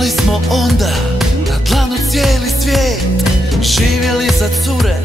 Imali smo onda na dlanu cijeli svijet Živjeli za cure,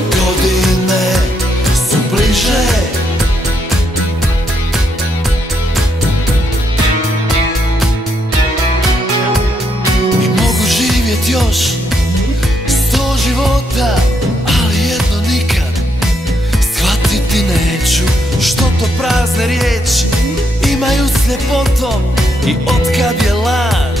ljepotom I otkad je laž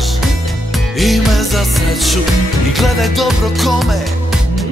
ime za sreću I gledaj dobro kome.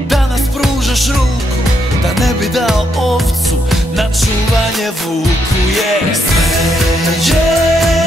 Danas pružaš ruku Da ne bi dao ovcu Na čuvanje vuku je je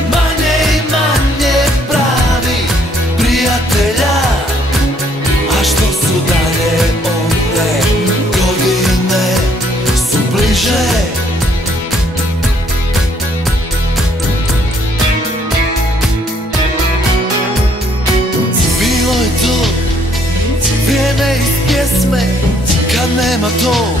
nema tog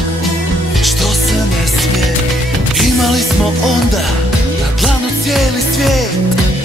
što se ne smije. Imali smo onda na dlanu cijeli svijet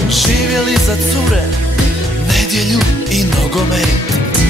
Živjeli za cure, nedjelju i nogomet.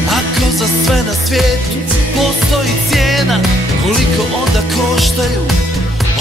Ako za sve na svijetu postoji cijena Koliko onda koštaju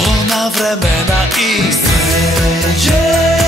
ona vremena i sve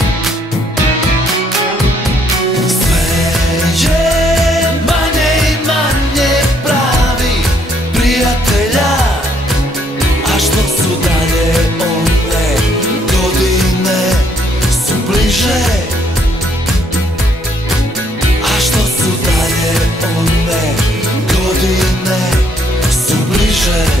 Że